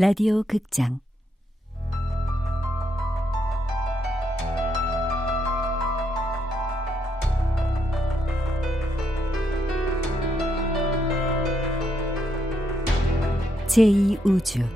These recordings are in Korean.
라디오 극장. 제2우주.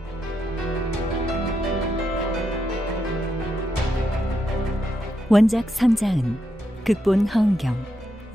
원작 선자은 극본 허은경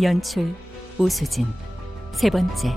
연출 오수진. 세 번째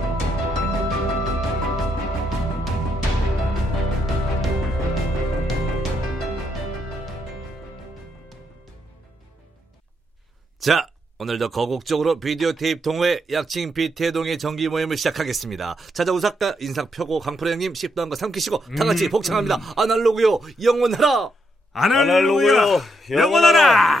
오늘도 거국적으로 비디오 테이프 동호회 약칭 비태동의 정기 모임을 시작하겠습니다. 찾아온 작가 인상 펴고 강프로 형님 씹던 거 삼키시고 다 같이 복창합니다. 아날로그요 영원하라. 아날로그요 영원하라.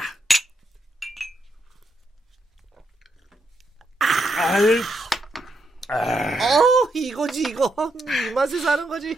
어, 이거지 이거 이 맛에 사는 거지.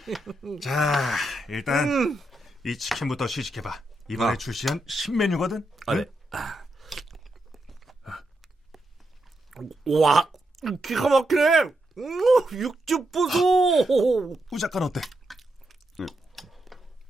자, 일단 이 치킨부터 시식해봐. 이번에 아. 출시한 신메뉴거든. 아, 네. 와, 기가 막히네. 음, 육즙 보소. 우작간 어때?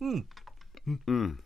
음,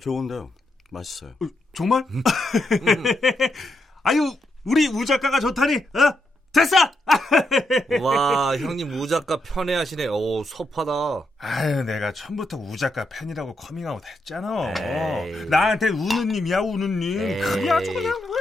좋은데요. 맛있어요. 어, 정말? 아유, 우리 우작가가 좋다니. 어? 됐어. 와, 형님 우작가 편애하시네. 오, 섭하다. 아유, 내가 처음부터 우작가 팬이라고 커밍아웃 했잖아. 에이. 나한테 우느님이야, 우느님. 에이. 그게 아주 그냥 뭐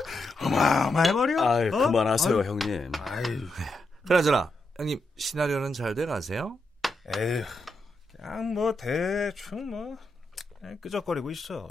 어마어마해버려. 아이, 어? 그만하세요, 아유, 형님. 아유, 그나저나 형님 시나리오는 잘 돼가세요? 에휴, 그냥 뭐 대충 뭐 끄적거리고 있어.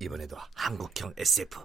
이번에도 한국형 SF.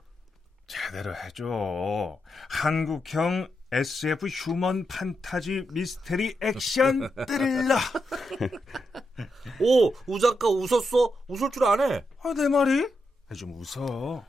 제대로 해줘. 한국형 SF 휴먼 판타지 미스테리 액션 스릴러. 오, 우작가 웃었어? 웃을 줄 아네. 아, 내 말이? 아, 좀 웃어.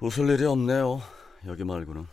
웃을 일이 없네요. 여기 말고는.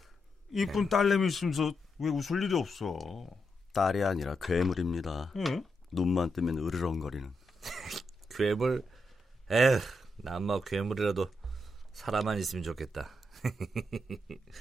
이쁜 딸내미 있으면서 왜 웃을 일이 없어? 딸이 아니라 괴물입니다. 응? 눈만 뜨면 으르렁거리는. 괴물. 에휴, 남마 괴물이라도 사람만 있으면 좋겠다.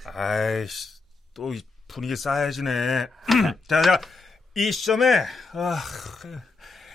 아이씨, 또 이 분위기 싸해지네. 자, 자, 이 시점에 아,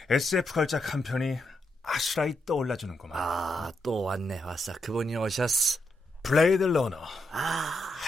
SF 걸작 한 편이 아스라이 떠올라주는구만. 아, 또 왔네. 왔어. 그분이 오셨어. 블레이드 러너.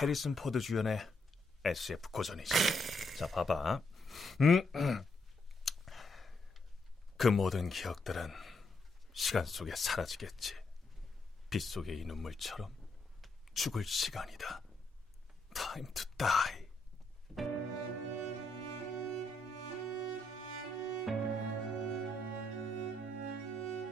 해리슨 포드 주연의 SF 고전이지. 자, 봐봐. 음, 음. 그 모든 기억들은 시간 속에 사라지겠지. 빛 속의 이 눈물처럼 죽을 시간이다. Time to die.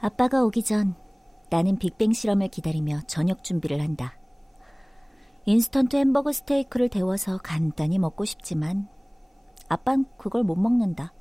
아빠가 오기 전 나는 빅뱅 실험을 기다리며 저녁 준비를 한다. 인스턴트 햄버거 스테이크를 데워서 간단히 먹고 싶지만 아빤 그걸 못 먹는다.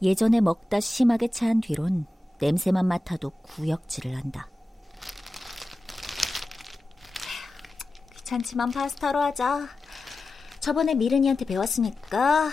예전에 먹다 심하게 차한 뒤론 냄새만 맡아도 구역질을 한다. 귀찮지만 파스타로 하자. 저번에 미르니한테 배웠으니까.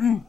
음,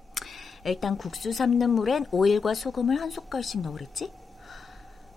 일단 국수 삶는 물엔 오일과 소금을 한 숟갈씩 넣으랬지?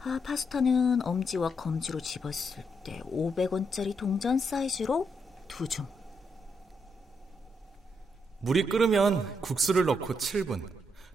아, 파스타는 엄지와 검지로 집었을 때 500원짜리 동전 사이즈로 두 줌. 물이 끓으면 국수를 넣고 7분,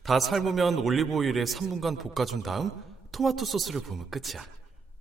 다 삶으면 올리브오일에 3분간 볶아준 다음 토마토 소스를 부으면 끝이야.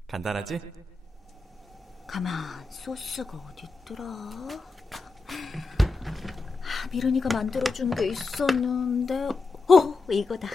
간단하지? 가만, 소스가 어딨더라? 아, 미르니가 만들어준 게 있었는데, 어, 이거다.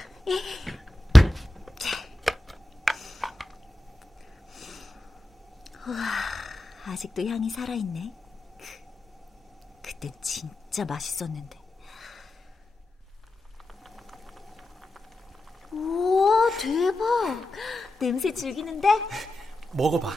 와, 아직도 향이 살아있네. 그, 그땐 진짜 맛있었는데. 우와, 대박! 냄새 즐기는데? 먹어봐.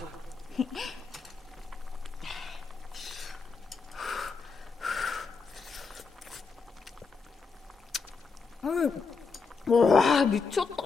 와, 미쳤다.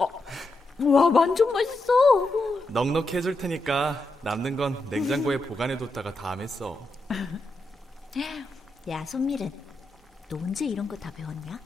와, 완전 맛있어. 넉넉히 해줄 테니까 남는 건 냉장고에 보관해뒀다가 다음에 써. 야, 손밀은. 너 언제 이런 거 다 배웠냐?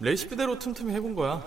레시피대로 틈틈이 해본 거야.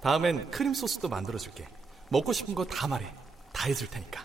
다음엔 크림 소스도 만들어줄게. 먹고 싶은 거 다 말해. 다 해줄 테니까.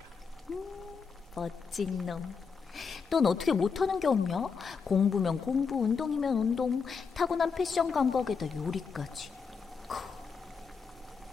멋진 놈. 넌 어떻게 못하는 게 없냐? 공부면 공부, 운동이면 운동, 타고난 패션 감각에다 요리까지.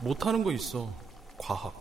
못하는 거 있어. 과학.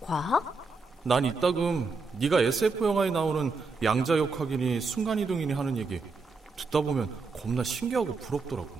과학? 난 이따금 네가 SF 영화에 나오는 양자역 학이니 순간이동이니 하는 얘기 듣다 보면 겁나 신기하고 부럽더라고.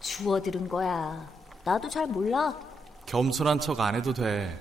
주워 들은 거야. 나도 잘 몰라. 겸손한 척 안 해도 돼.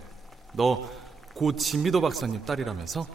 너 고 진미도 박사님 딸이라면서?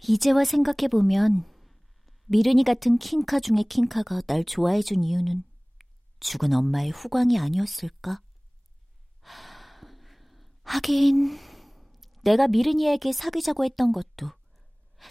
이제와 생각해보면 미르니 같은 킹카 중의 킹카가 날 좋아해준 이유는 죽은 엄마의 후광이 아니었을까? 하긴 내가 미르니에게 사귀자고 했던 것도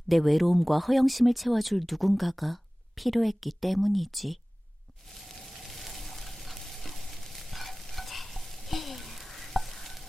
내 외로움과 허영심을 채워줄 누군가가 필요했기 때문이지.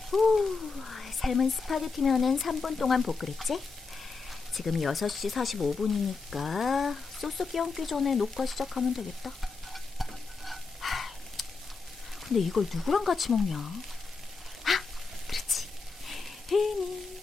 후, 삶은 스파게티면은 3분 동안 볶으랬지? 지금 6시 45분이니까 소스 끼얹기 전에 녹화 시작하면 되겠다. 하, 근데 이걸 누구랑 같이 먹냐? 아, 그렇지. 혜니.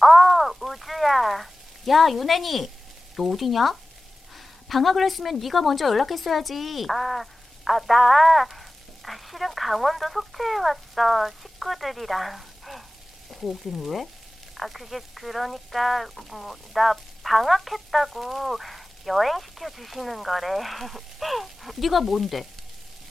어, 우주야. 야, 윤혜니. 너 어디냐? 방학을 했으면 네가 먼저 연락했어야지. 아, 아, 나 아, 실은 강원도 속초에 왔어. 식구들이랑. 거긴 왜? 아, 그게 그러니까 뭐 나 방학했다고 여행 시켜 주시는 거래. 네가 뭔데?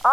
어?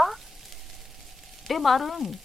내 말은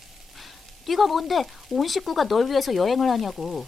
네가 뭔데 온 식구가 널 위해서 여행을 하냐고.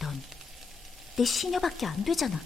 넌 내 시녀밖에 안 되잖아.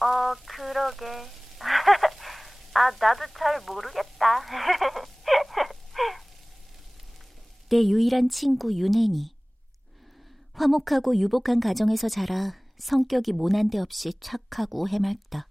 어, 그러게. 아, 나도 잘 모르겠다. 내 유일한 친구 윤혜니. 화목하고 유복한 가정에서 자라 성격이 모난 데 없이 착하고 해맑다.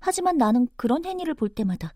하지만 나는 그런 혜니를 볼 때마다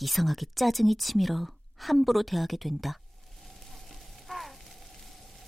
이상하게 짜증이 치밀어 함부로 대하게 된다.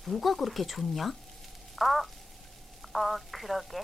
뭐가 그렇게 좋냐? 어? 어, 그러게.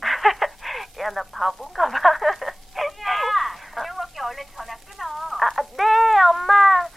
야, 나 바본가 봐. 야, 저녁 먹게 얼른 전화 끊어. 아, 네, 엄마.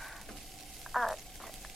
아,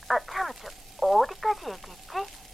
아, 참, 저, 어디까지 얘기했지?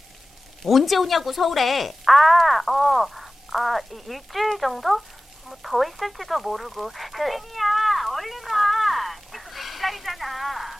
언제 오냐고 서울에. 아, 어, 아, 이- 일주일 정도? 뭐 더 있을지도 모르고. 그, 혜니야, 얼른 와. 식구들 기다리잖아.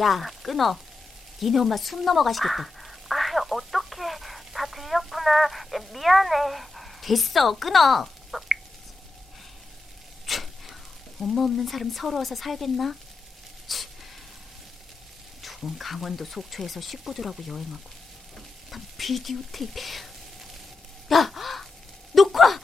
야, 끊어. 니네 엄마 숨 넘어가시겠다. 아, 어떡해. 다 들렸구나. 미안해. 됐어, 끊어. 치, 엄마 없는 사람 서러워서 살겠나? 치, 두분 강원도 속초에서 식구들하고 여행하고 난 비디오 테이프 야, 녹화!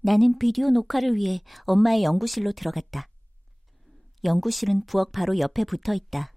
나는 비디오 녹화를 위해 엄마의 연구실로 들어갔다. 연구실은 부엌 바로 옆에 붙어 있다.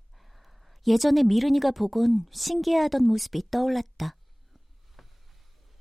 예전에 미르니가 보곤 신기해하던 모습이 떠올랐다.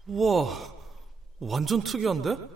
우와, 완전 특이한데?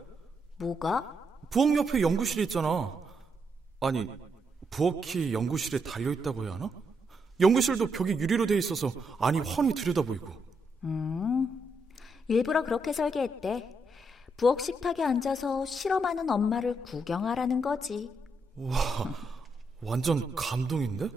뭐가? 부엌 옆에 연구실이 있잖아. 아니, 부엌이 연구실에 달려있다고 해야 하나? 연구실도 벽이 유리로 돼 있어서 안이 훤히 들여다보이고. 음, 일부러 그렇게 설계했대. 부엌 식탁에 앉아서 실험하는 엄마를 구경하라는 거지. 완전 감동인데?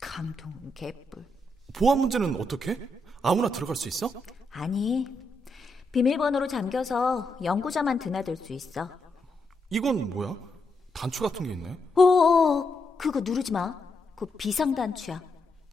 감동 개뿔. 보안 문제는 어떻게? 아무나 들어갈 수 있어? 아니, 비밀번호로 잠겨서 연구자만 드나들 수 있어. 이건 뭐야? 단추 같은 게 있네. 오, 그거 누르지 마. 그 비상 단추야.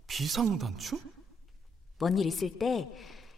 비상 단추? 뭔 일 있을 때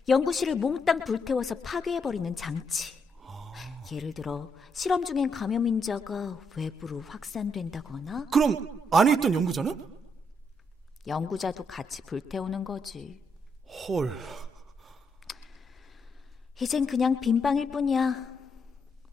연구실을 몽땅 불태워서 파괴해 버리는 장치. 예를 들어 실험 중엔 감염 인자가 외부로 확산된다거나 그럼 안에 있던 연구자는? 연구자도 같이 불태우는 거지. 헐, 이젠 그냥 빈방일 뿐이야.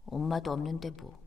엄마도 없는데 뭐.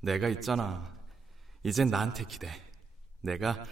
내가 있잖아. 이젠 나한테 기대. 내가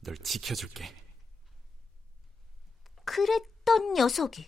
널 지켜줄게. 그랬던 녀석이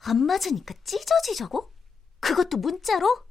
안 맞으니까 찢어지자고? 그것도 문자로?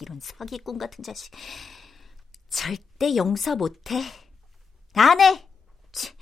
이런 사기꾼 같은 자식. 절대 용서 못해. 안 해. 치.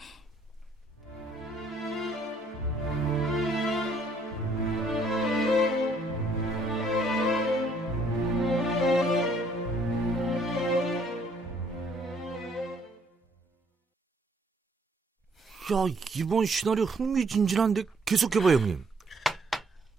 야, 이번 시나리오 흥미진진한데 계속해봐, 형님.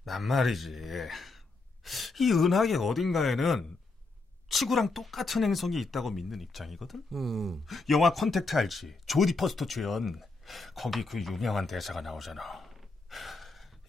난 말이지. 이 은하계 어딘가에는 지구랑 똑같은 행성이 있다고 믿는 입장이거든? 음. 영화 컨택트 알지? 조디 포스터 주연. 거기 그 유명한 대사가 나오잖아.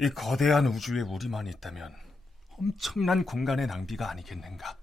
이 거대한 우주에 우리만 있다면 엄청난 공간의 낭비가 아니겠는가?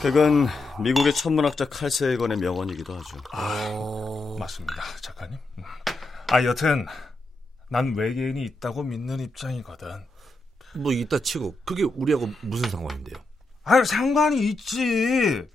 그건 미국의 천문학자 칼 세이건의 명언이기도 하죠. 어... 맞습니다, 작가님. 음. 아, 여튼 난 외계인이 있다고 믿는 입장이거든. 뭐 있다 치고 그게 우리하고 무슨 상관인데요? 아, 상관이 있지.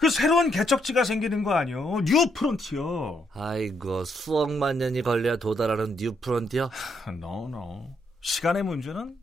그 새로운 개척지가 생기는 거 아니요? new frontier. 아이고 수억만 년이 걸려야 도달하는 new frontier? No, no. 시간의 문제는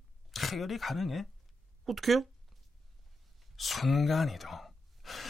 해결이 가능해. 어떻게요? 순간이동.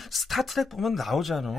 스타트랙 보면 나오잖아.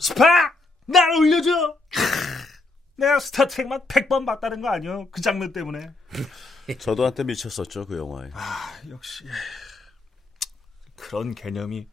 스파! 날 올려줘! 내가 스타트랙만 100번 봤다는 거 아니야? 그 장면 때문에. 저도 한때 미쳤었죠, 그 영화에. 아, 역시. 그런 개념이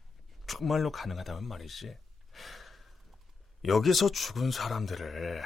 정말로 가능하다면 말이지. 여기서 죽은 사람들을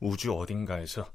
우주 어딘가에서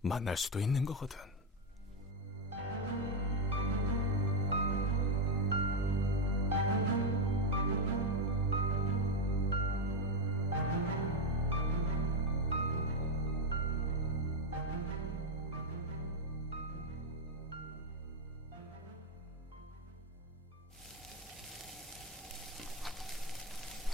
만날 수도 있는 거거든.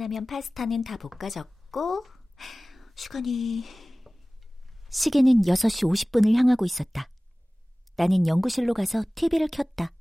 이만하면 파스타는 다 볶아졌고 시간이 시계는 6시 50분을 향하고 있었다. 나는 연구실로 가서 TV를 켰다.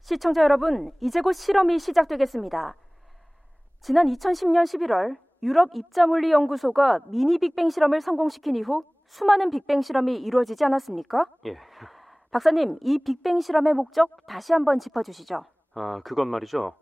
시청자 여러분, 이제 곧 실험이 시작되겠습니다. 지난 2010년 11월 유럽 입자물리 연구소가 미니 빅뱅 실험을 성공시킨 이후 수많은 빅뱅 실험이 이루어지지 않았습니까? 예. 박사님, 이 빅뱅 실험의 목적 다시 한번 짚어주시죠. 아, 그건 말이죠.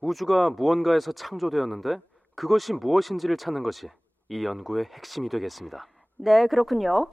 우주가 무언가에서 창조되었는데 그것이 무엇인지를 찾는 것이 이 연구의 핵심이 되겠습니다. 네, 그렇군요.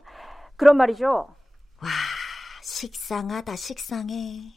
그런 말이죠. 와, 식상하다, 식상해.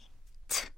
참,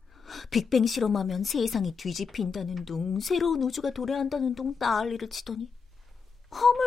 빅뱅 실험하면 세상이 뒤집힌다는 둥, 새로운 우주가 도래한다는 둥 난리를 치더니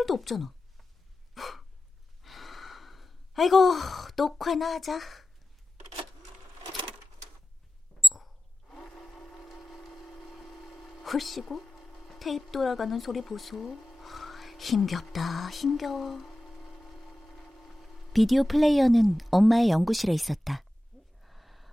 일도 없잖아. 아이고, 녹화나 하자. 헐씨고 테이프 돌아가는 소리 보소. 힘겹다, 힘겨워. 비디오 플레이어는 엄마의 연구실에 있었다.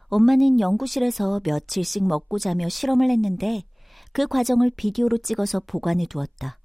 엄마는 연구실에서 며칠씩 먹고 자며 실험을 했는데 그 과정을 비디오로 찍어서 보관해 두었다.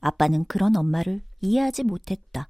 아빠는 그런 엄마를 이해하지 못했다.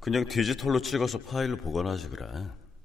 그냥 디지털로 찍어서 파일로 보관하지 그래.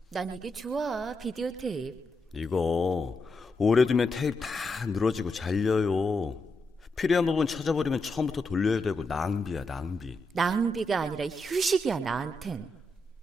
난 이게 좋아, 비디오 테이프. 이거 오래 두면 테이프 다 늘어지고 잘려요. 필요한 부분 찾아버리면 처음부터 돌려야 되고 낭비야 낭비. 낭비가 아니라 휴식이야 나한텐.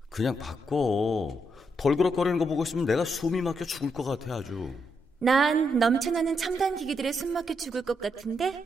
그냥 바꿔. 덜그럭거리는 거 보고 있으면 내가 숨이 막혀 죽을 것 같아 아주. 난 넘쳐나는 첨단 기기들에 숨 막혀 죽을 것 같은데?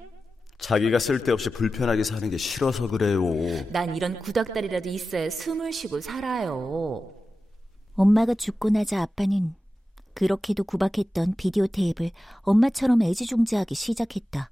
자기가 쓸데없이 불편하게 사는 게 싫어서 그래요. 난 이런 구닥다리라도 있어야 숨을 쉬고 살아요. 엄마가 죽고 나자 아빠는 그렇게도 구박했던 비디오 테이프를 엄마처럼 애지중지하기 시작했다.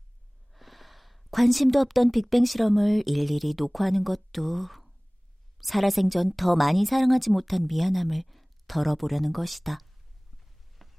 관심도 없던 빅뱅 실험을 일일이 녹화하는 것도 살아생전 더 많이 사랑하지 못한 미안함을 덜어보려는 것이다.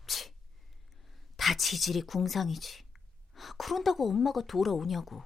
치, 다 지질이 궁상이지. 그런다고 엄마가 돌아오냐고.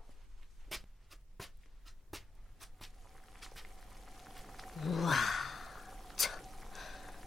우와, 참,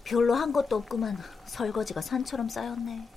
별로 한 것도 없구만. 설거지가 산처럼 쌓였네.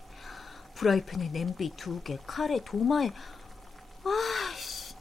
프라이팬에 냄비 두 개, 칼에 도마에. 아이씨.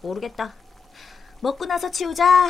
모르겠다. 먹고 나서 치우자.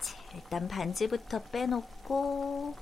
자, 일단 반지부터 빼놓고.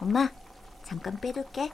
엄마, 잠깐 빼둘게.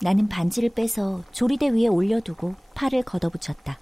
나는 반지를 빼서 조리대 위에 올려두고 팔을 걷어붙였다.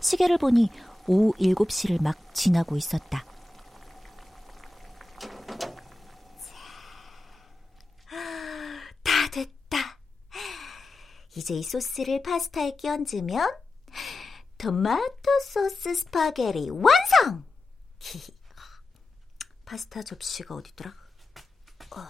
시계를 보니 오후 7시를 막 지나고 있었다. 다 됐다. 이제 이 소스를 파스타에 끼얹으면 토마토 소스 스파게티 완성! 파스타 접시가 어디더라? 어,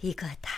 이거다.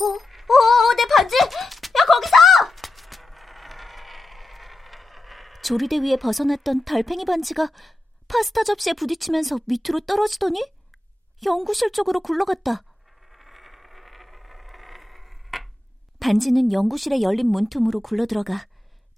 어, 어, 내 반지! 야, 거기서! 조리대 위에 벗어놨던 달팽이 반지가 파스타 접시에 부딪히면서 밑으로 떨어지더니 연구실 쪽으로 굴러갔다. 반지는 연구실의 열린 문틈으로 굴러들어가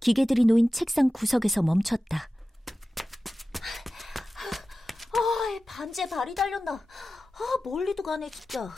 기계들이 놓인 책상 구석에서 멈췄다. 아, 반지에 발이 달렸나. 아, 멀리도 가네, 진짜.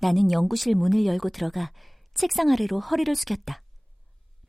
나는 연구실 문을 열고 들어가 책상 아래로 허리를 숙였다.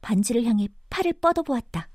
반지를 향해 팔을 뻗어보았다.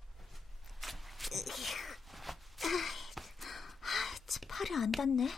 팔이 안 닿네.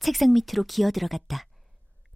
책상 밑으로 기어 들어갔다.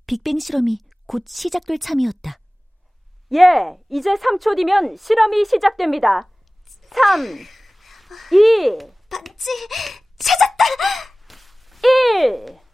빅뱅 실험이 곧 시작될 참이었다. 예, 이제 3초 뒤면 실험이 시작됩니다. 3, 2, 반지 찾았다! 1.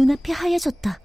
눈앞이 하얘졌다.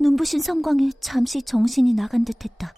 눈부신 성광에 잠시 정신이 나간 듯 했다.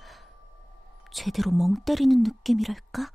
제대로 멍 때리는 느낌이랄까?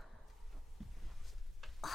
아,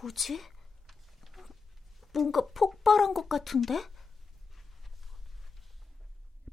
뭐지? 뭔가 폭발한 것 같은데?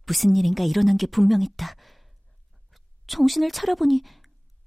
무슨 일인가 일어난 게 분명했다. 정신을 차려보니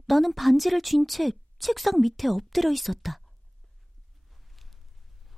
나는 반지를 쥔 채 책상 밑에 엎드려 있었다.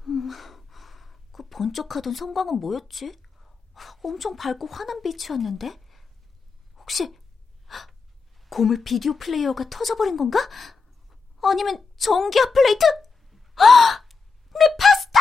음, 그 번쩍하던 성광은 뭐였지? 엄청 밝고 환한 빛이었는데? 혹시 고물 비디오 플레이어가 터져버린 건가? 아니면 전기압 플레이트? 내 파스타!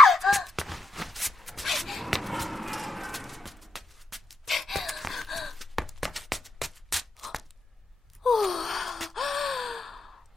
오,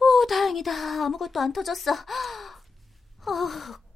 오, 다행이다. 아무것도 안 터졌어. 어, 어?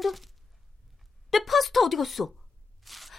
근데 내 파스타 어디 갔어?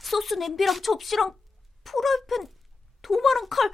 소스 냄비랑 접시랑 프라이팬, 도마랑 칼,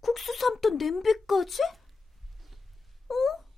국수 삶던 냄비까지? 어?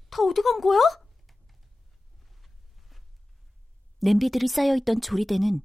다 어디 간 거야? 냄비들이 쌓여있던 조리대는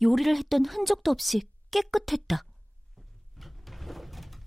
요리를 했던 흔적도 없이 깨끗했다.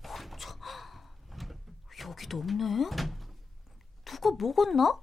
어, 저, 여기도 없네. 누가 먹었나?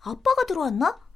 아빠가 들어왔나?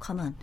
가만.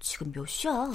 지금 몇 시야?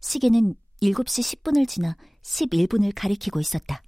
시계는 7시 10분을 지나 11분을 가리키고 있었다.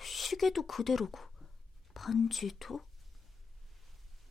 시계도 그대로고 반지도?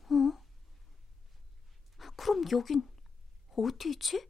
어? 그럼 여긴 어디지?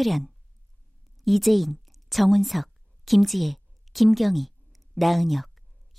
출연 이재인, 정은석, 김지혜, 김경희, 나은혁,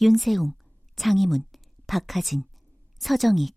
윤세웅, 장희문, 박하진, 서정익.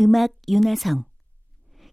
음악 윤하성.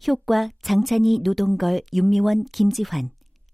효과 장찬희, 노동걸, 윤미원, 김지환.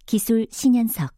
기술 신현석.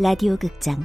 라디오 극장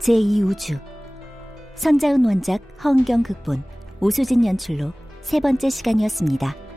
제2우주 선자은 원작 허은경 극본 오수진 연출로 세 번째 시간이었습니다.